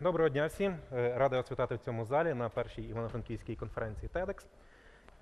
Доброго дня всім. Е, Радий вас вітати в цьому залі на першій Івано-Франківській конференції TEDx.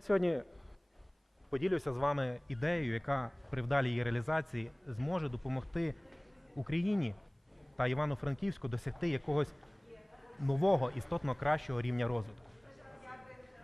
Сьогодні поділюся з вами ідеєю, яка при вдалій її реалізації зможе допомогти Україні та Івано-Франківську досягти якогось нового, істотно кращого рівня розвитку.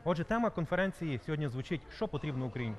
Отже, тема конференції сьогодні звучить: що потрібно Україні?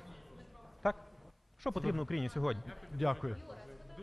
Так? Що потрібно Україні сьогодні? Дякую.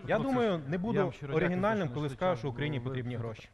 Я Ну, думаю, не буду оригінальним, коли скажу, що Україні потрібні гроші.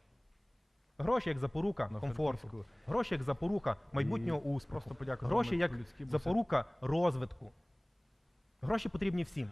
Гроші як запорука На комфорту, гроші як запорука майбутнього І успіху, Просто гроші як запорука розвитку. Гроші потрібні всім.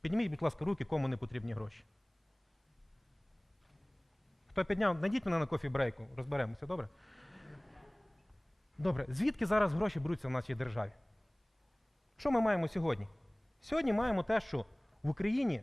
Підніміть, будь ласка, руки, кому не потрібні гроші. Хто підняв, найдіть мене на кофі брейку, розберемося, добре? Добре. Звідки зараз гроші беруться в нашій державі? Що ми маємо сьогодні? Сьогодні маємо те, що в Україні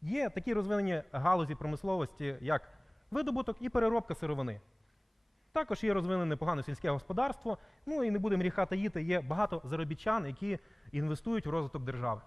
є такі розвинені галузі промисловості, як видобуток і переробка сировини. Також є розвинене непогане сільське господарство. Ну і не будемо гріха таїти, є багато заробітчан, які інвестують в розвиток держави.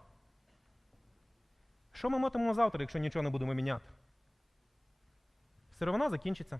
Що ми матимемо завтра, якщо нічого не будемо міняти? Сировина закінчиться.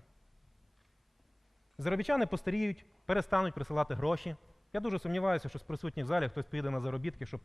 Заробітчани постаріють, перестануть присилати гроші. Я дуже сумніваюся, що з присутніх в залі хтось поїде на заробітки, щоб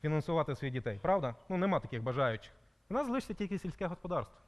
фінансувати своїх дітей. Правда? Ну нема таких бажаючих. У нас залишиться тільки сільське господарство.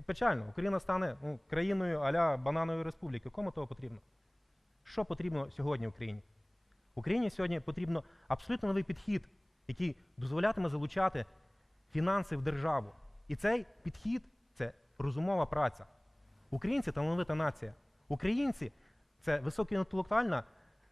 Це печально. Україна стане ну, країною аля бананової республіки. Кому того потрібно? Що потрібно сьогодні Україні? Україні сьогодні потрібно абсолютно новий підхід, який дозволятиме залучати фінанси в державу. І цей підхід це розумова праця. Українці талановита нація. Українці це високоінтелектуальна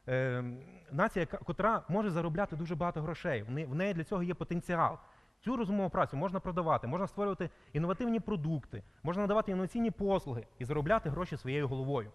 е, нація, яка- котра може заробляти дуже багато грошей. В неї для цього є потенціал. Цю розумову працю можна продавати, можна створювати інновативні продукти, можна надавати інноваційні послуги і заробляти гроші своєю головою.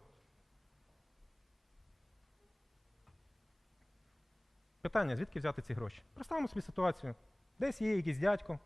Питання: звідки взяти ці гроші? Представимо собі ситуацію. Десь є якийсь дядько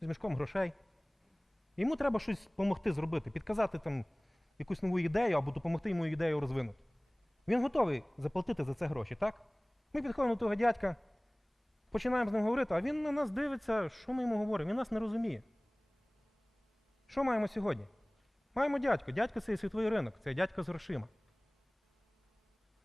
з мішком грошей. Йому треба щось допомогти зробити, підказати там якусь нову ідею або допомогти йому ідею розвинути. Він готовий заплатити за це гроші, так? Ми підходимо до того дядька, починаємо з ним говорити, а він на нас дивиться, що ми йому говоримо, він нас не розуміє. Що маємо сьогодні? Маємо дядько. Дядько це є світовий ринок, це дядько з грошима.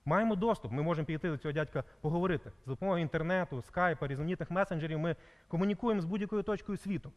Маємо доступ, ми можемо піти до цього дядька поговорити. За допомогою інтернету, скайпа, різноманітних месенджерів ми комунікуємо з будь-якою точкою світу.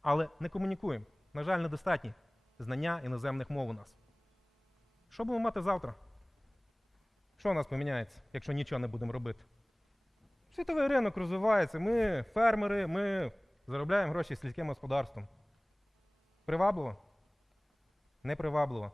Але не комунікуємо. На жаль, недостатні знання іноземних мов у нас. Що будемо мати завтра? Що у нас поміняється, якщо нічого не будемо робити? Світовий ринок розвивається, ми фермери, ми заробляємо гроші сільським господарством. Привабливо? Непривабливо.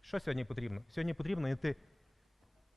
Що сьогодні потрібно? Сьогодні потрібно знайти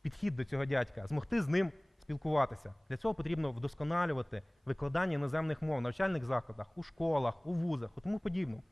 підхід до цього дядька, змогти з ним спілкуватися. Для цього потрібно вдосконалювати викладання іноземних мов в навчальних закладах, у школах, у вузах і тому подібному.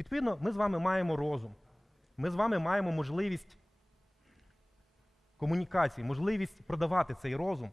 Відповідно, ми з вами маємо розум. Ми з вами маємо можливість комунікації, можливість продавати цей розум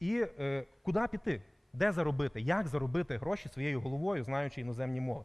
і е, куди піти, де заробити, як заробити гроші своєю головою, знаючи іноземні мови.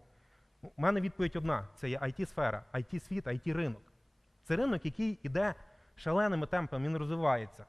У мене відповідь одна: це є IT-сфера, IT-світ, IT-ринок. Це ринок, який йде шаленими темпами, він розвивається.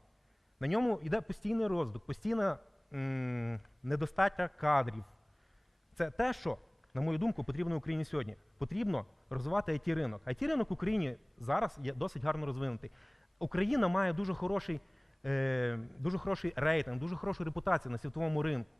На ньому йде постійний розвиток, постійна м, недостача кадрів. Це те, що, на мою думку, потрібно Україні сьогодні. Потрібно розвивати IT-ринок. IT-ринок в Україні зараз є досить гарно розвинутий. Україна має дуже хороший, дуже хороший рейтинг, дуже хорошу репутацію на світовому ринку.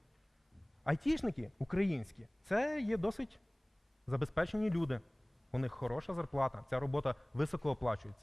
Айтішники українські це є досить забезпечені люди. У них хороша зарплата, ця робота високо оплачується.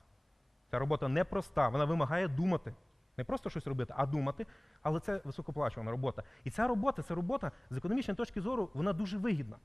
Ця робота непроста, вона вимагає думати. Не просто щось робити, а думати, але це високооплачувана робота. І ця робота, ця робота з економічної точки зору, вона дуже вигідна.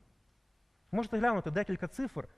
Можете глянути декілька цифр.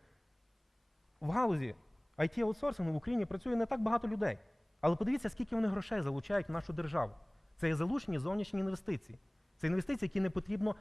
В галузі IT-аутсорсингу в Україні працює не так багато людей. Але подивіться, скільки вони грошей залучають в нашу державу. Це є залучені зовнішні інвестиції. Це інвестиції, які не потрібно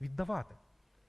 віддавати.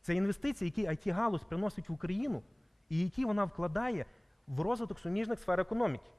Це інвестиції, які IT-галузь приносить в Україну, і які вона вкладає в розвиток суміжних сфер економіки.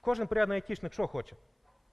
Кожен порядний айтішник що хоче?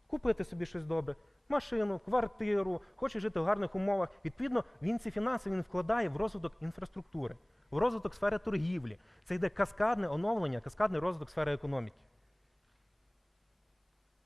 Купити собі щось добре, машину, квартиру, хоче жити в гарних умовах. Відповідно, він ці фінанси він вкладає в розвиток інфраструктури, в розвиток сфери торгівлі. Це йде каскадне оновлення, каскадний розвиток сфери економіки.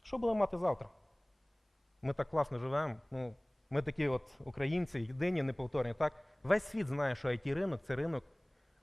Що будемо мати завтра? Ми так класно живемо. Ну, ми такі от українці, єдині, неповторні. Так? Весь світ знає, що IT-ринок це ринок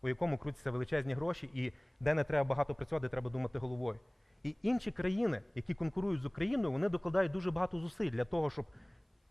у якому крутяться величезні гроші, і де не треба багато працювати, треба думати головою. І інші країни, які конкурують з Україною, вони докладають дуже багато зусиль для того, щоб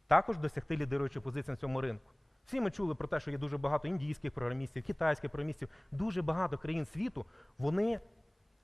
також досягти лідируючої позиції на цьому ринку. Всі ми чули про те, що є дуже багато індійських програмістів, китайських програмістів, дуже багато країн світу, вони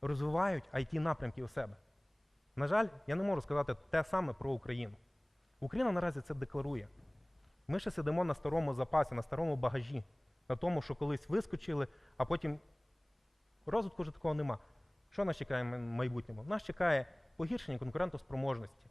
розвивають it напрямки у себе. На жаль, я не можу сказати те саме про Україну. Україна наразі це декларує. Ми ще сидимо на старому запасі, на старому багажі, на тому, що колись вискочили, а потім розвитку вже такого нема. Що нас чекає в майбутньому? Нас чекає погіршення конкурентоспроможності.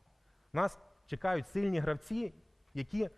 Нас чекають сильні гравці, які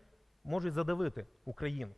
можуть задавити Україну.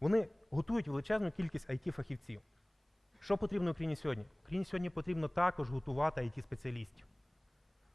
Вони готують величезну кількість it фахівців Що потрібно Україні сьогодні? Україні сьогодні потрібно також готувати it спеціалістів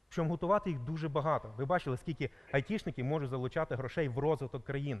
Причому готувати їх дуже багато. Ви бачили, скільки айтішників можуть залучати грошей в розвиток країни.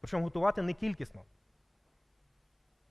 Причому готувати не кількісно.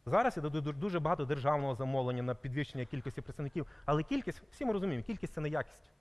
Зараз іде ду- дуже багато державного замовлення на підвищення кількості працівників, але кількість, всі ми розуміємо, кількість це не якість.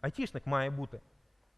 Айтішник має бути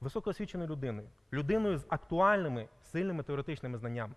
високоосвіченою людиною, людиною з актуальними, сильними теоретичними знаннями,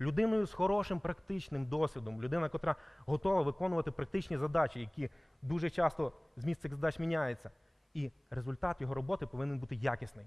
людиною з хорошим практичним досвідом, людина, яка готова виконувати практичні задачі, які дуже часто зміст цих задач міняється. І результат його роботи повинен бути якісний.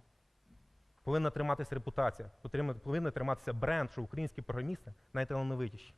Повинна триматися репутація, повинен триматися бренд, що українські програмісти найталановитіші.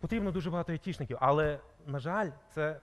Потрібно дуже багато айтішників, але, на жаль, це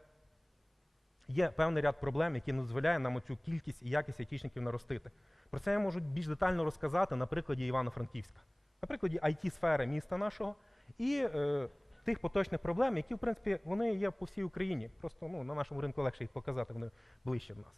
є певний ряд проблем, які не дозволяє нам оцю кількість і якість айтішників наростити. Про це я можу більш детально розказати на прикладі Івано-Франківська, на прикладі IT-сфери міста нашого і е, тих поточних проблем, які, в принципі, вони є по всій Україні. Просто ну, на нашому ринку легше їх показати, вони ближче до нас.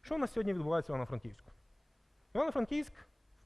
Що у нас сьогодні відбувається в Івано-Франківську? Івано-Франківськ,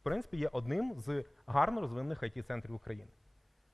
в принципі, є одним з гарно розвинених IT-центрів України.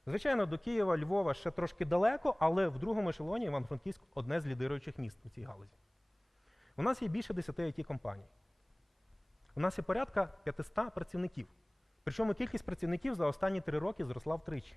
Звичайно, до Києва, Львова ще трошки далеко, але в другому ешелоні Івано-Франківськ одне з лідируючих міст у цій галузі. У нас є більше 10 it компаній. У нас є порядка 500 працівників. Причому кількість працівників за останні три роки зросла втричі.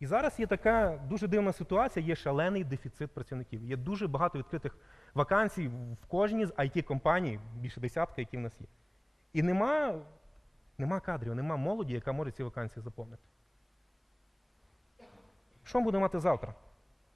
І зараз є така дуже дивна ситуація, є шалений дефіцит працівників. Є дуже багато відкритих вакансій в кожній з IT-компаній, більше десятка, які в нас є. І нема, нема кадрів, нема молоді, яка може ці вакансії заповнити. Що ми будемо мати завтра?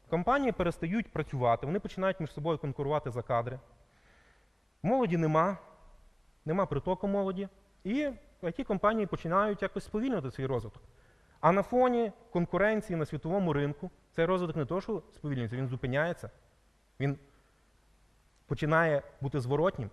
Компанії перестають працювати, вони починають між собою конкурувати за кадри. Молоді нема, нема притоку молоді, і it компанії починають якось сповільнювати свій розвиток. А на фоні конкуренції на світовому ринку цей розвиток не то, що сповільнюється, він зупиняється, він починає бути зворотнім.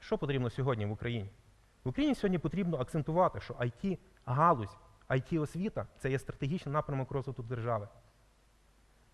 Що потрібно сьогодні в Україні? В Україні сьогодні потрібно акцентувати, що IT-галузь, IT-освіта це є стратегічний напрямок розвитку держави.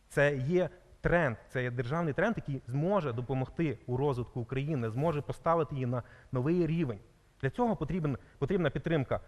Це є тренд, це є державний тренд, який зможе допомогти у розвитку України, зможе поставити її на новий рівень. Для цього потрібен, потрібна підтримка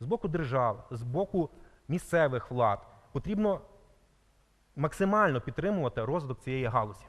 з боку держави, з боку місцевих влад. Потрібно максимально підтримувати розвиток цієї галузі.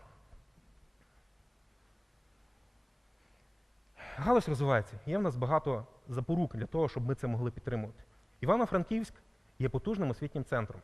Галузь розвивається. Є в нас багато запорук для того, щоб ми це могли підтримувати. Івано-Франківськ є потужним освітнім центром.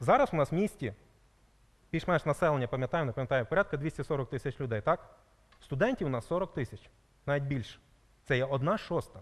Зараз у нас в місті більш-менш населення, пам'ятаю, не пам'ятаю, порядка 240 тисяч людей, так? Студентів у нас 40 тисяч, навіть більше. Це є одна шоста.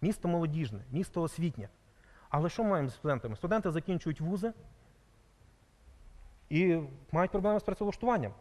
Місто молодіжне, місто освітнє. Але що маємо з студентами? Студенти закінчують вузи і мають проблеми з працевлаштуванням.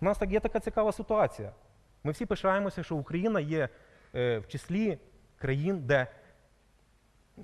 У нас так є така цікава ситуація. Ми всі пишаємося, що Україна є е, в числі країн, де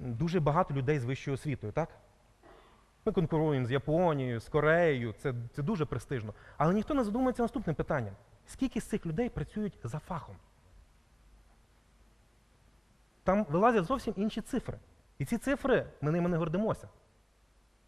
дуже багато людей з вищою освітою, так? Ми конкуруємо з Японією, з Кореєю, це, це дуже престижно. Але ніхто не задумується наступним питанням: скільки з цих людей працюють за фахом? Там вилазять зовсім інші цифри. І ці цифри ми ними не гордимося.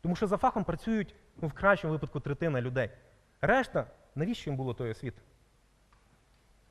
Тому що за фахом працюють ну, в кращому випадку третина людей. Решта, навіщо їм було тої освіти?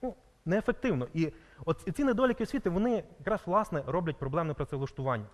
Ну, неефективно. І от ці недоліки освіти, вони якраз власне роблять проблемне працевлаштування.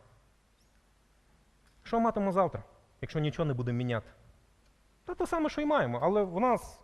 Що матимемо завтра, якщо нічого не будемо міняти? Та те саме, що і маємо, але в нас,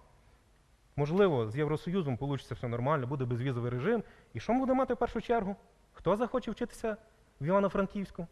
можливо, з Євросоюзом вийде все нормально, буде безвізовий режим. І що ми будемо мати в першу чергу? Хто захоче вчитися в Івано-Франківську?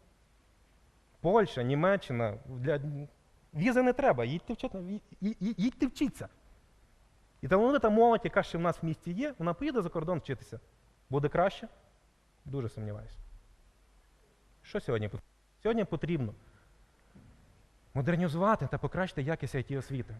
Польща, Німеччина. Для... Візи не треба, їдьте, вчити, їдьте вчіться. І талановита молодь, яка ще в нас в місті є, вона поїде за кордон вчитися. Буде краще? Дуже сумніваюся. Що сьогодні потрібно? Сьогодні потрібно модернізувати та покращити якість it освіти,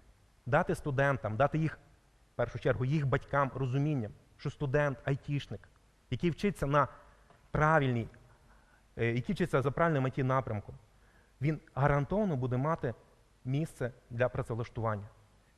дати студентам, дати їх, в першу чергу, їх батькам розуміння, що студент, айтішник, який вчиться на правильній, е, який вчиться за правильним it напрямком, він гарантовано буде мати місце для працевлаштування.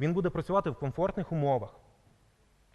Він буде працювати в комфортних умовах.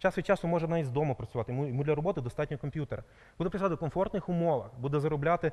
Час від часу може навіть з дому працювати. Йому, для роботи достатньо комп'ютера. Буде працювати в комфортних умовах, буде заробляти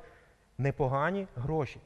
непогані гроші.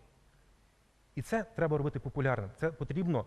І це треба робити популярним. Це потрібно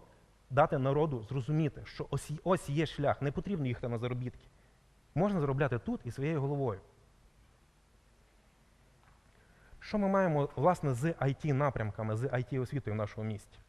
дати народу зрозуміти, що ось, ось є шлях, не потрібно їхати на заробітки. Можна заробляти тут і своєю головою. Що ми маємо власне з it напрямками, з it освітою в нашому місті?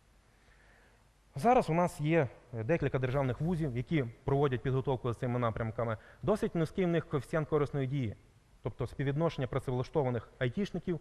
Зараз у нас є е, декілька державних вузів, які проводять підготовку з цими напрямками. Досить низький в них коефіцієнт корисної дії, тобто співвідношення працевлаштованих айтішників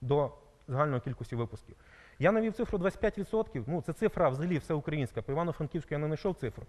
до загальної кількості випусків. Я навів цифру 25%, ну це цифра взагалі всеукраїнська. По Івано-Франківську я не знайшов цифру.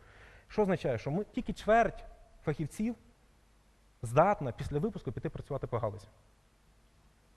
Що означає, що ми тільки чверть фахівців здатна після випуску піти працювати по галузі,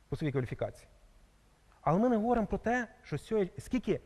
по своїй кваліфікації. Але ми не говоримо про те, що сьогодні, скільки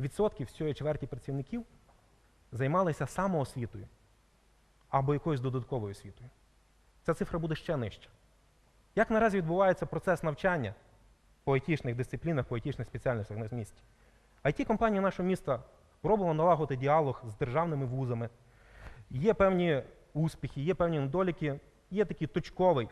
відсотків з цієї чверті працівників займалися самоосвітою або якоюсь додатковою освітою. Ця цифра буде ще нижча. Як наразі відбувається процес навчання по айтішних дисциплінах, по айтішних спеціальностях на місті? it компанії нашого міста пробувала налагодити діалог з державними вузами. Є певні успіхи, є певні недоліки, є такий точковий,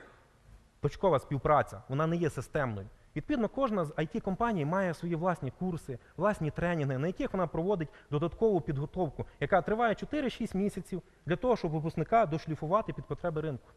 точкова співпраця, вона не є системною. Відповідно, кожна з it компаній має свої власні курси, власні тренінги, на яких вона проводить додаткову підготовку, яка триває 4-6 місяців для того, щоб випускника дошліфувати під потреби ринку.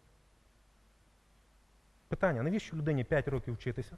Питання: навіщо людині 5 років вчитися,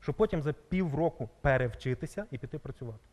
щоб потім за півроку перевчитися і піти працювати?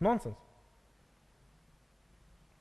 Нонсенс.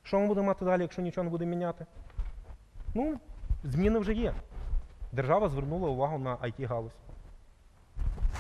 Що ми будемо мати далі, якщо нічого не буде міняти? Ну, зміни вже є. Держава звернула увагу на it галузь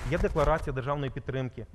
Є декларація державної підтримки.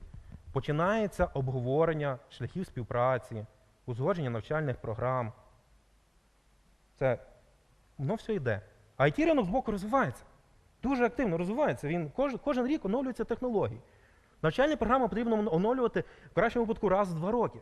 Починається обговорення шляхів співпраці, узгодження навчальних програм. Це воно все йде. А it ринок з боку розвивається. Дуже активно розвивається. Він кож, кожен рік оновлюються технології. Навчальні програми потрібно оновлювати в кращому випадку раз в два роки.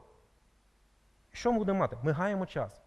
Що ми будемо мати? Ми гаємо час.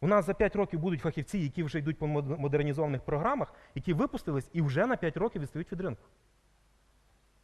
У нас за 5 років будуть фахівці, які вже йдуть по модернізованих програмах, які випустились і вже на 5 років відстають від ринку.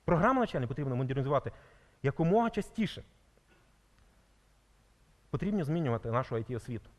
Програму навчання потрібно модернізувати якомога частіше. Потрібно змінювати нашу it освіту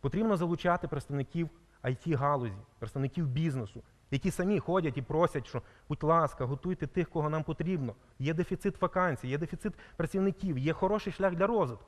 Потрібно залучати представників it галузі представників бізнесу, які самі ходять і просять, що, будь ласка, готуйте тих, кого нам потрібно. Є дефіцит вакансій, є дефіцит працівників, є хороший шлях для розвитку.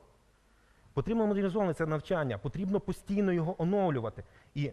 Потрібно модернізовувати це навчання, потрібно постійно його оновлювати і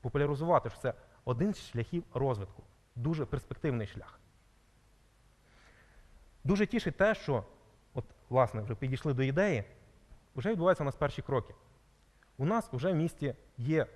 популяризувати, що це один з шляхів розвитку, дуже перспективний шлях. Дуже тішить те, що, от, власне, вже підійшли до ідеї, вже відбуваються у нас перші кроки. У нас вже в місті є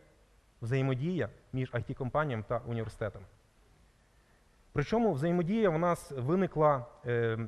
взаємодія між it компаніями та університетами. Причому взаємодія у нас виникла е,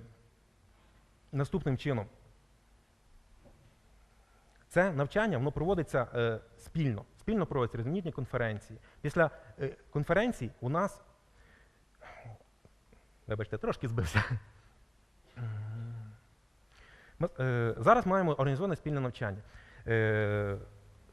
наступним чином. Це навчання воно проводиться е, спільно. Спільно проводяться різноманітні конференції. Після е, конференцій у нас, вибачте, трошки збився. Ми, е, зараз маємо організоване спільне навчання. Е,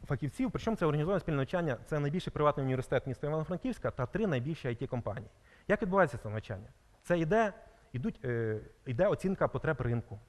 Фахівців, причому це організоване спільне навчання, це найбільший приватний університет міста Івано-Франківська та три найбільші it компанії Як відбувається це навчання? Це йде, йдуть, е, йде оцінка потреб ринку,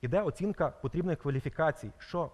йде оцінка потрібних кваліфікацій, що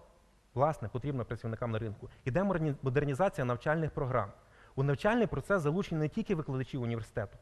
власне потрібно працівникам на ринку. Йде модернізація навчальних програм. У навчальний процес залучені не тільки викладачі університету,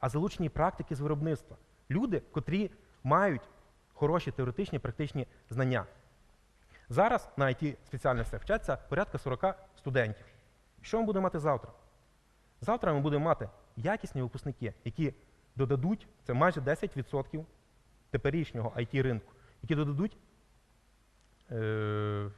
а залучені практики з виробництва. Люди, котрі мають хороші теоретичні практичні знання. Зараз на it спеціальностях вчаться порядка 40 студентів. Що ми будемо мати завтра? Завтра ми будемо мати якісні випускники, які додадуть, це майже 10% теперішнього it ринку, які додадуть, е,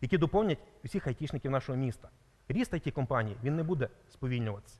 які доповнять усіх айтішників нашого міста. Ріст it компаній він не буде сповільнюватися.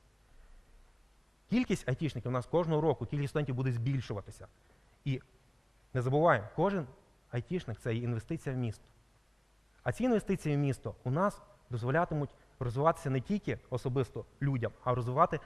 Кількість айтішників у нас кожного року, кількість студентів буде збільшуватися. І не забуваємо, кожен айтішник це інвестиція в місто. А ці інвестиції в місто у нас дозволятимуть розвиватися не тільки особисто людям, а розвивати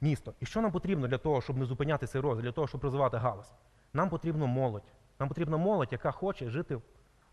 місто. І що нам потрібно для того, щоб не зупиняти цей розвиток, для того, щоб розвивати галузь? Нам потрібна молодь. Нам потрібна молодь, яка хоче жити в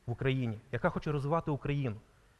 Україні, яка хоче розвивати Україну,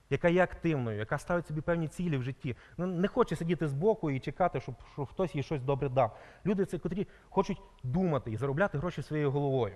яка є активною, яка ставить собі певні цілі в житті. Ну, Не хоче сидіти збоку і чекати, щоб, щоб хтось їй щось добре дав. Люди, це котрі хочуть думати і заробляти гроші своєю головою.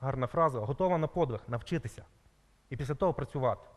Гарна фраза, готова на подвиг, навчитися. І після того працювати.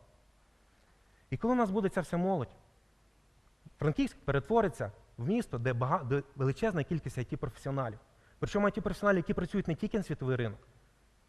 І коли у нас буде ця вся молодь, Франківськ перетвориться в місто, де, бага... де величезна кількість it професіоналів Причому it професіоналі які працюють не тільки на світовий ринок,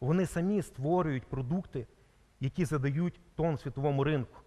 вони самі створюють продукти, які задають тон світовому ринку.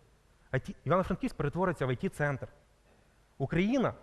Івано-Франківськ перетвориться в it центр Україна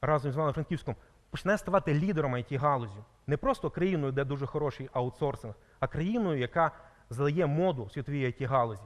разом з Івано-Франківськом почне ставати лідером it галузі Не просто країною, де дуже хороший аутсорсинг, а країною, яка задає моду світовій it галузі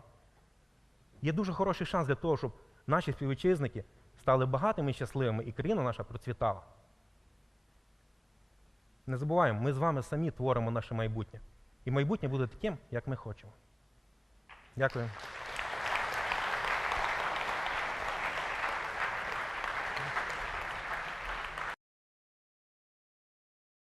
Є дуже хороший шанс для того, щоб наші співвітчизники стали багатими і щасливими, і країна наша процвітала. Не забуваємо, ми з вами самі творимо наше майбутнє. І майбутнє буде таким, як ми хочемо. Дякую.